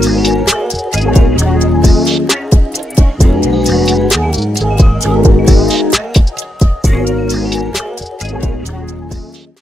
Bye.